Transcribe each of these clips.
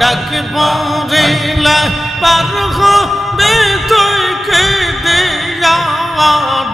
ডাক পড়িলে পার হবে তুই খেদিয়া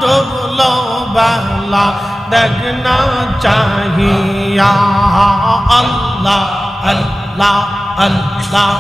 ডুবল বেলা দেখ না চাহিয়া আল্লাহ আল্লাহ আল্লাহ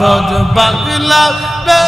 বজ বাগলা রে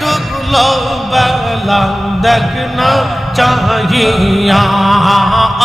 ডুবলো বেলা দেখ না চাহিয়া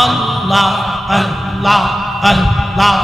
আল্লাহ আল্লাহ আল্লাহ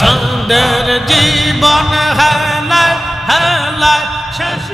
সন্দের জীবন হেলায় হেলায় শেষ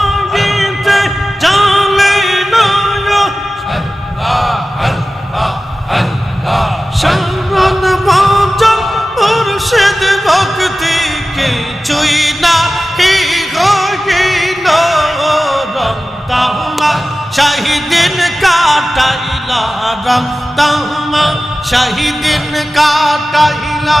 রমদামা শাহিদিন কাটাইলা,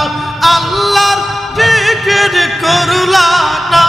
আল্লাহর জিকির করলা না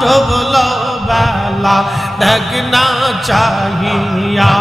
ডুবল বেলা দেখনা চাহিয়া।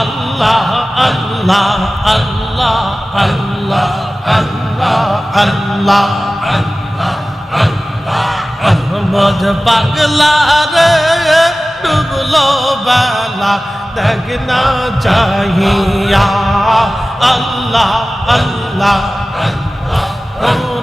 আল্লাহ আল্লাহ আল্লাহ আল্লাহ আল্লাহ আল্লাহ আহমদ পাগলা রে, ডুবলো বেলা দেখনা চাহিয়া আল্লাহ আল্লাহ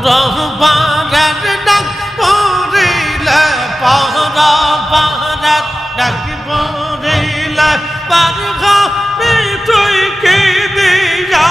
রহবানের ডাক পড়িলে পহরা পাহারার ডাক পড়িলে পারঘা রে তুই কি দিয়া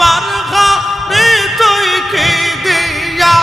পারঘা রে তুই কি দিয়া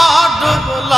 আডবল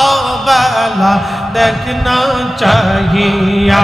বেলা দেখনা চাহিয়া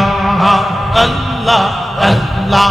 আল্লাহ আল্লাহ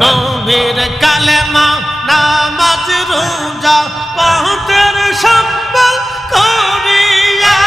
নবীর কালেমা নামাজ রোজা পাহতের সম্বল করিয়া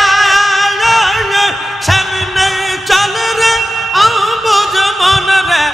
সামনে চল রে আবুজ মন রে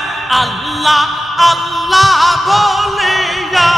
আল্লাহ আল্লাহ বলিয়া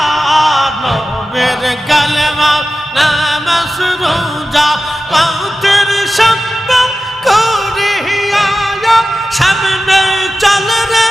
নবীর কালেমা নামাজ রোজা পাহতের সম্বল করিয়া সামনে চল রে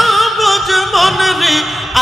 আবুজ মন রে।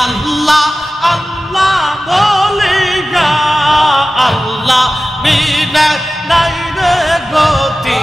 আল্লাহ আল্লাহ বলে যা। আল্লাহ বিনে নাই রে গতি।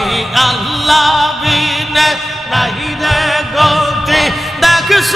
আল্লাহ বিনে নাই রে গতি। দেখছ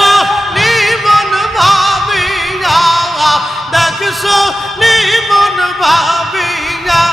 দেখছ নিমন ভাবিয়া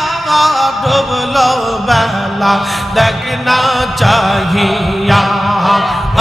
ডুবলো বেলা দেখনা চাহিয়া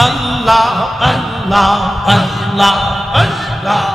আল্লাহ আল্লাহ আল্লাহ আল্লাহ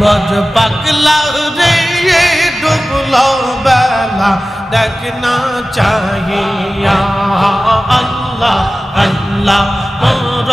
বজ পাগলা রে ডুবলো বেলা দেখনা চাহিয়া আল্লাহ আল্লাহ মোর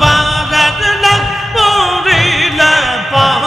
বারাত ডাক পড়িলে পর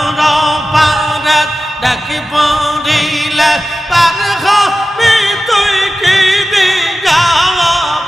পারাত ডাক পড়িলে পার হবে তুই কি দিয়া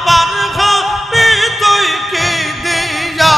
পার হবে তুই কি দিয়া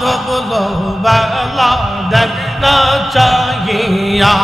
ডুবলো বেলা দেখনা চাহিয়া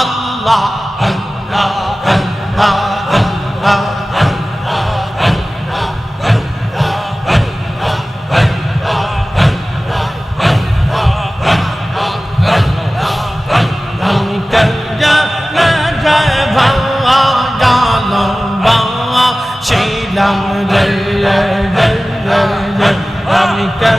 আল্লাহ আল্লাহ আল্লাহ আল্লাহ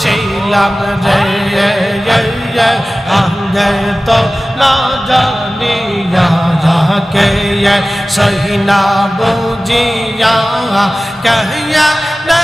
শিলাম আঙ্গে তো না জানিয়া যাকে সহি না বুঝিয়া কহিয়া না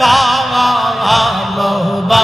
ভালো বা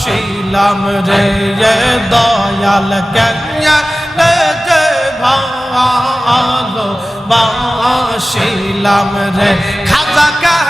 শিলাম রে দয়াল কন্যা রে ভালো বাসিলাম রে খাজা কাহানে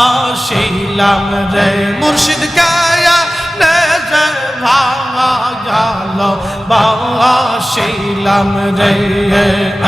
আসিলাম রে মুর্শিদ কায়া নে যে ভালো বাসিলাম রে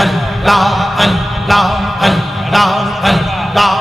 আল্লাহ আল্লাহ আল্লাহ আল্লাহ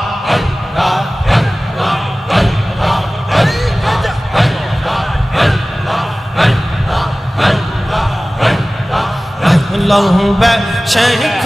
লহবে শেখ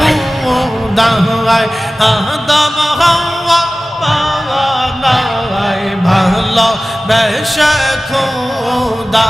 দাহায় আদম হাওয়া بش خدا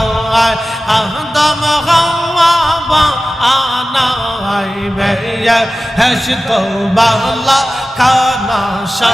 آدم غوا با آنا بی هش تو بالا کانا شا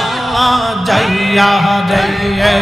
جیا دیے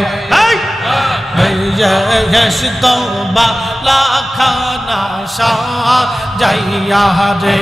হস তোবা লাখানা শাহ যাইয়া রে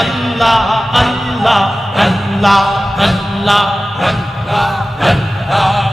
আল্লাহ আল্লাহ আল্লাহ আল্লাহ আল্লাহ আল্লাহ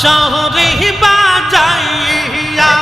শহরে বাজাইয়া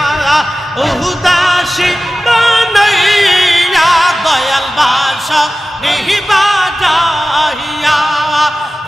উদাসী বানাইয়া, দয়াল বাসা নেহি বাজাইয়া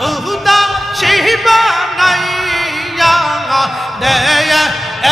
উদাসী বানাইয়া, দেয়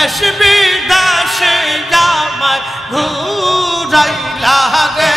এসবি দাসে জামায় ঘুরাইলা রে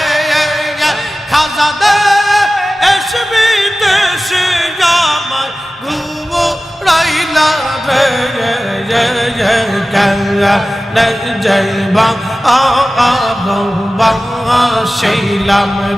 খাজা দে এসবি দেশে ঘুরাইলা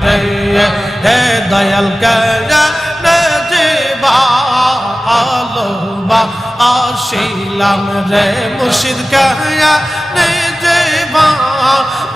রে হে দয়াল আলো বা আসিলাম রে মুর্শিদ কায়া নে যে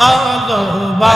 আলো বা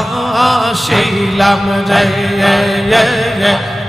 আসিলাম রে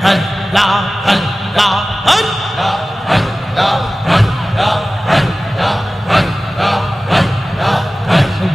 আল্লাহ আল্লাহ আল্লাহ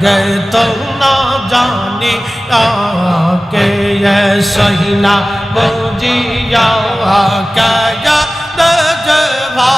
گئے تو نہ جانے آکے یہ سہنا بوجیا آکیا دجوا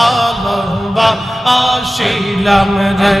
آلوبا آشیلم رے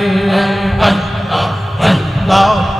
اللہ اللہ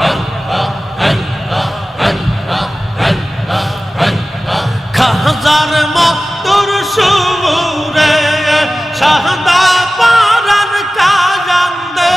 খাজার মা তোর সুরে শাহদা পারান কাজান্দে,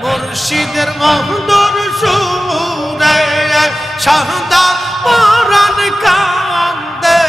মুর্শিদের মহদর সুরে। শাহদা পারান কান্দে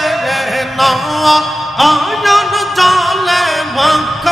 নয়ন জলে মক্ষ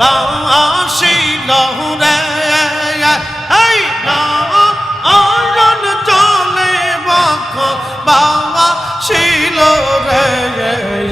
বাসি লহুরে এই নয়ন জলে মক্ষ বাবা ছিল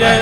রে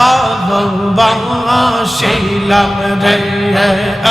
আলো শিলাম রে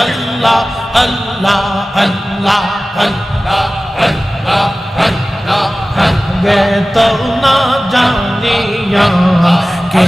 আল্লাহ আল্লাহ আল্লাহ আল্লাহ গে তো না জানিয়া কে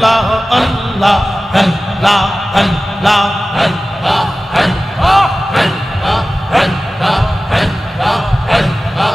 আল্লাহ আল্লাহ আল্লাহ আল্লাহ আল্লাহ আল্লাহ আল্লাহ আল্লাহ আল্লাহ আল্লাহ আল্লাহ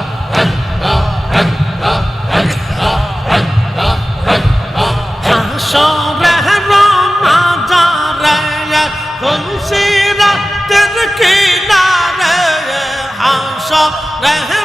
আল্লাহ আল্লাহ আল্লাহ আল্লাহ হাসরের রমাজারে কোন সিরাতের কিনারে হাসরের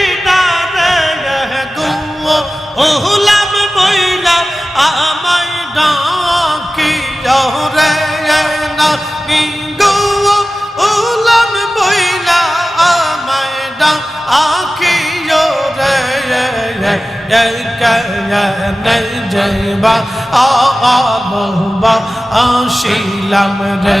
জয়বা আলবা আশিলাম রে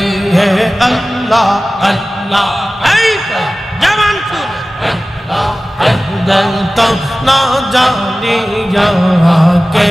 আল্লাহ আল্লাহ জবান তো না জানি কে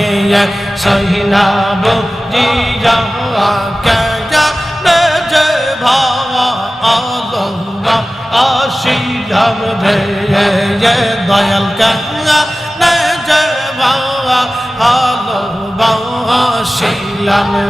সহিনা বুঝি কে আশিলাম রে দয়াল কাঙ্গা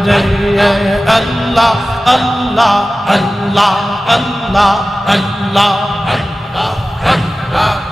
যে রে আল্লাহ আল্লাহ আল্লাহ আল্লাহ আল্লাহ আল্লাহ আল্লাহ।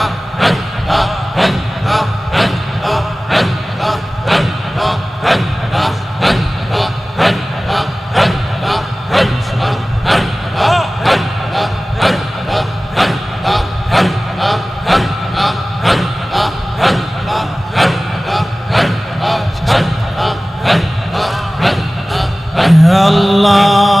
আল্লাহ